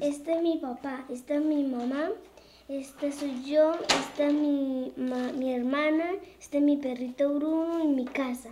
Este es mi papá, esta es mi mamá, este soy yo, esta es mi, mi hermana, este es mi perrito Bruno y mi casa.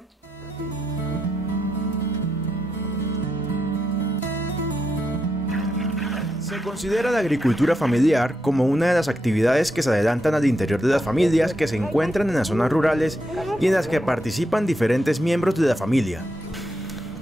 Se considera la agricultura familiar como una de las actividades que se adelantan al interior de las familias que se encuentran en las zonas rurales y en las que participan diferentes miembros de la familia.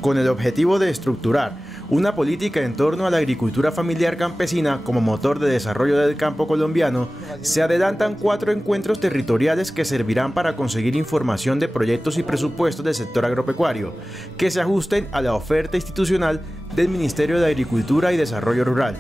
Con el objetivo de estructurar una política en torno a la agricultura familiar campesina como motor de desarrollo del campo colombiano, se adelantan cuatro encuentros territoriales que servirán para conseguir información de proyectos y presupuestos del sector agropecuario, que se ajusten a la oferta institucional del Ministerio de Agricultura y Desarrollo Rural.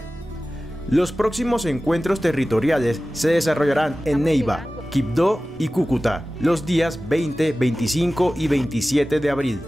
Los próximos encuentros territoriales se desarrollarán en Neiva, Quibdó y Cúcuta los días 20, 25 y 27 de abril.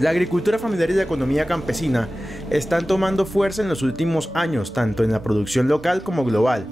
La agricultura familiar y la economía campesina están tomando fuerza en los últimos años, tanto en la producción local como global.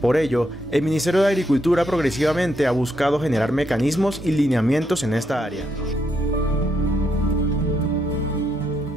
Por ello, el Ministerio de Agricultura progresivamente ha buscado generar mecanismos y lineamientos en esta área.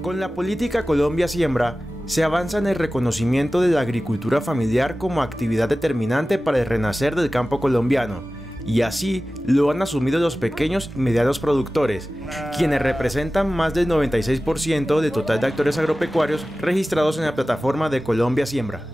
Con la política Colombia Siembra, se avanza en el reconocimiento de la agricultura familiar como actividad determinante para el renacer del campo colombiano, y así lo han asumido los pequeños y medianos productores, quienes representan más del 96% del total de actores agropecuarios registrados en la plataforma de Colombia Siembra.